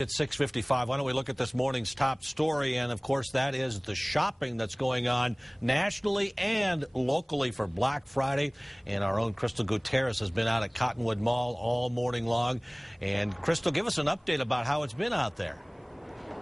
It's 655. Why don't we look at this morning's top story? And of course, that is the shopping that's going on nationally and locally for Black Friday. And our own Crystal Gutierrez has been out at Cottonwood Mall all morning long. And Crystal, give us an update about how it's been out there.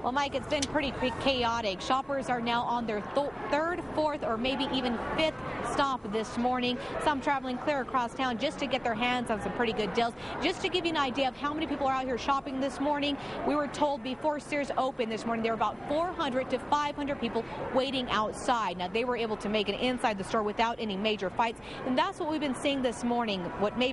Well, Mike, it's been pretty chaotic. Shoppers are now on their th third, fourth, or maybe even fifth stop this morning. Some traveling clear across town just to get their hands on some pretty good deals. Just to give you an idea of how many people are out here shopping this morning, we were told before Sears opened this morning there were about 400 to 500 people waiting outside. Now, they were able to make it inside the store without any major fights, and that's what we've been seeing this morning. What may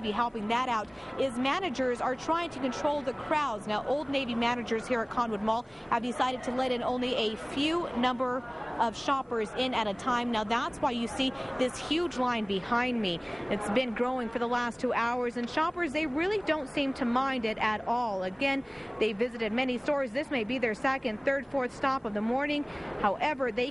be helping that out is managers are trying to control the crowds. Now, Old Navy managers here at Cottonwood Mall have have decided to let in only a few number of shoppers in at a time. Now that's why you see this huge line behind me. It's been growing for the last two hours and shoppers, they really don't seem to mind it at all. Again, they visited many stores. This may be their second, third, fourth stop of the morning. However, they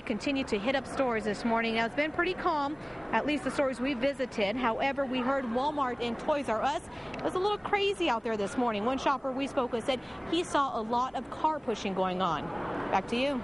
continue to hit up stores this morning. Now it's been pretty calm, at least the stores we visited. However, we heard Walmart and Toys R Us was a little crazy out there this morning. One shopper we spoke with said he saw a lot of car pushing going on. Back to you.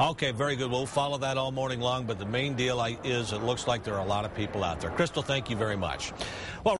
Okay, very good. We'll follow that all morning long, but the main deal is it looks like there are a lot of people out there. Crystal, thank you very much. Well,